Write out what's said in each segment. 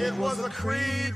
It was a creed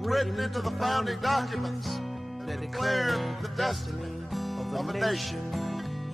written into the founding documents that declared the destiny of a nation.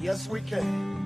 Yes, we can.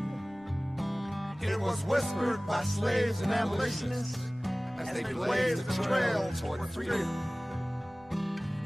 It was whispered by slaves and abolitionists as they blazed the trail toward freedom.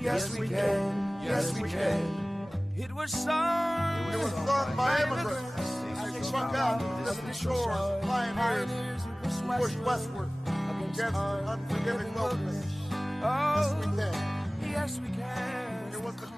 Yes, we can. Yes, we can. It was sung. It was sung by immigrants as they struck out to distant shores, pioneers who pushed westward against the unforgiving wilderness. Can. It was the